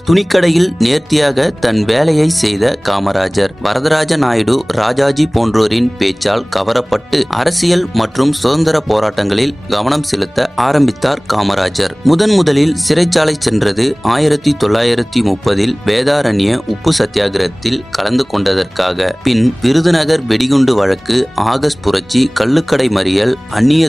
துணிக்கடையில் நேர்த்தியாக தன் வேலையை செய்த காமராஜர். வரதராஜ நாயுடு ராஜாஜி போன்றோரின் பேச்சால் கவரப்பட்டு அரசியல் மற்றும் சுதந்திர போராட்டங்களில் கவனம் செலுத்த ஆரம்பித்தார் காமராஜர். முதன் முதலில் சிறைச்சாலை சென்றது ஆயிரத்தி தொள்ளாயிரத்தி முப்பதில் வேதாரண்ய உப்பு சத்தியாகிரகத்தில் கலந்து கொண்டதற்காக. பின் விருதுநகர் வெடிகுண்டு வழக்கு ஆகஸ்ட் புரட்சி கள்ளுக்கடை மறியல் அந்நிய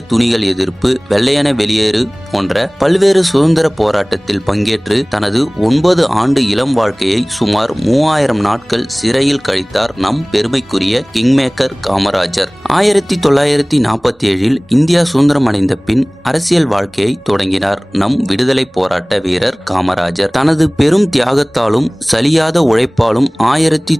துணிகள் எதிர்ப்பு வெள்ளையன வெளியேறு போன்ற பல்வேறு சுதந்திர போராட்டத்தில் பங்கேற்று தனது ஒன்பது ஆண்டு இளம் வாழ்க்கையை சுமார் மூவாயிரம் நாட்கள் சிறையில் கழித்தார் நம் பெருமைக்குரிய கிங்மேக்கர் காமராஜர். ஆயிரத்தி தொள்ளாயிரத்தி நாற்பத்தி ஏழில் இந்தியா சுதந்திரம் அடைந்த பின் அரசியல் வாழ்க்கையை தொடங்கினார். நம் விடுதலை போராட்ட வீரர் காமராஜர். தனது பெரும் தியாகத்தாலும் சலியாத உழைப்பாலும் ஆயிரத்தி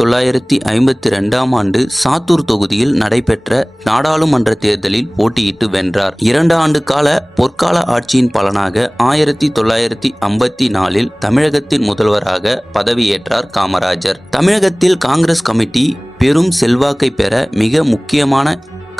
தொள்ளாயிரத்தி ஐம்பத்தி ரெண்டாம் ஆண்டு சாத்தூர் தொகுதியில் நடைபெற்ற நாடாளுமன்ற தேர்தலில் போட்டியிட்டு வென்றார். இரண்டு ஆண்டு கால பொற்கால ஆட்சியின் பலனாக ஆயிரத்தி தொள்ளாயிரத்தி ஐம்பத்தி நாலில் தமிழகத்தின் முதல்வராக பதவியேற்றார் காமராஜர். தமிழகத்தில் காங்கிரஸ் கமிட்டி பெரும் செல்வாக்கை பெற மிக முக்கியமான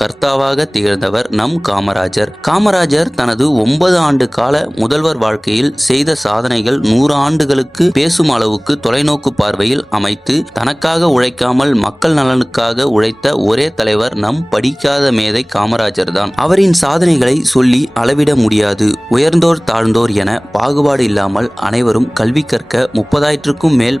கர்த்தாவாக திகழ்ந்தவர் நம் காமராஜர். காமராஜர் தனது ஒன்பது ஆண்டு கால முதல்வர் வாழ்க்கையில் செய்த சாதனைகள் நூறு ஆண்டுகளுக்கு பேசும் அளவுக்கு தொலைநோக்கு பார்வையில் அமைத்து தனக்காக உழைக்காமல் மக்கள் நலனுக்காக உழைத்த ஒரே தலைவர் நம் படிக்காத மேதை காமராஜர் தான். அவரின் சாதனைகளை சொல்லி அளவிட முடியாது. உயர்ந்தோர் தாழ்ந்தோர் என பாகுபாடு இல்லாமல் அனைவரும் கல்வி கற்க முப்பதாயிரத்திற்கும் மேல்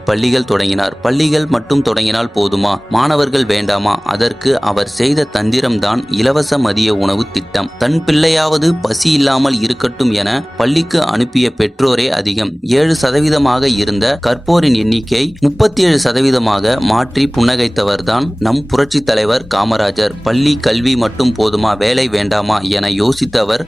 பள்ளிகள் தொடங்கினார். பள்ளிகள் மட்டும் தொடங்கினால் போதுமா? மாணவர்கள் வேண்டாமா? அதற்கு அவர் செய்த தந்திரம்தான் இலவச மதிய உணவு திட்டம். தன் பிள்ளையாவது பசி இல்லாமல் இருக்கட்டும் என பள்ளிக்கு அனுப்பிய பெற்றோரே அதிகம். ஏழு சதவீதமாக இருந்த கற்போரின் எண்ணிக்கை முப்பத்தி ஏழு சதவீதமாக மாற்றி புன்னகைத்தவர்தான் நம் புரட்சி தலைவர் காமராஜர். பள்ளி கல்வி மட்டும் போதுமா? வேலை வேண்டாமா? என யோசித்தவர்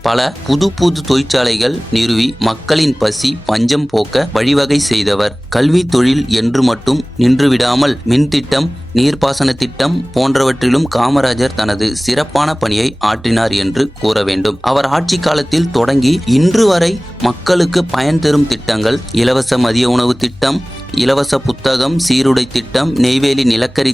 பல புது புது தொழிற்சாலைகள் நிறுவி மக்களின் பசி பஞ்சம் போக்க வழிவகை செய்தவர். கல்வி தொழில் என்று மட்டும் நின்றுவிடாமல் மின்திட்டம் நீர்ப்பாசன திட்டம் போன்றவற்றிலும் காமராஜர் தனது சிறப்பான பணியை ஆற்றினார் என்று கூற வேண்டும். அவர் ஆட்சி காலத்தில் தொடங்கி இன்று வரை மக்களுக்கு பயன் தரும் திட்டங்கள் இலவச மதிய உணவு திட்டம் இலவச புத்தகம் சீருடை திட்டம் நெய்வேலி நிலக்கரி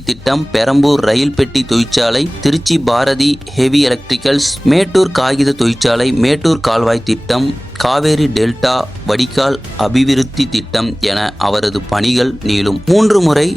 திட்டம் பெரம்பூர் ரயில் பெட்டி தொழிற்சாலை திருச்சி பாரதி ஹெவி எலக்ட்ரிக்கல்ஸ் மேட்டூர் காகித தொழிற்சாலை மேட்டூர் கால்வாய் திட்டம் காவேரி டெல்டா வடிகால் அபிவிருத்தி திட்டம் என அவரது பணிகள் நீளும். மூன்று முறை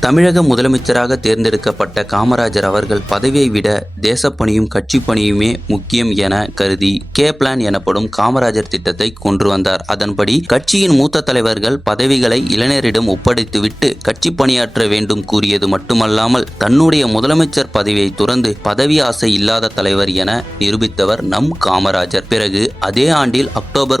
தமிழக முதலமைச்சராக தேர்ந்தெடுக்கப்பட்ட காமராஜர் அவர்கள் பதவியை விட தேசப்பணியும் கட்சி பணியுமே முக்கியம் என கருதி கே பிளான் எனப்படும் காமராஜர் திட்டத்தை கொண்டு வந்தார். அதன்படி கட்சியின் மூத்த தலைவர்கள் பதவிகளை இளைஞரிடம் ஒப்படைத்துவிட்டு கட்சி பணியாற்ற வேண்டும் கூறியது மட்டுமல்லாமல் தன்னுடைய முதலமைச்சர் பதவியை துறந்து பதவி ஆசை இல்லாத தலைவர் என நிரூபித்தவர் நம் காமராஜர். பிறகு அதே ஆண்டில் அக்டோபர்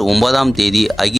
ஒன்பதாம் தேதி அகி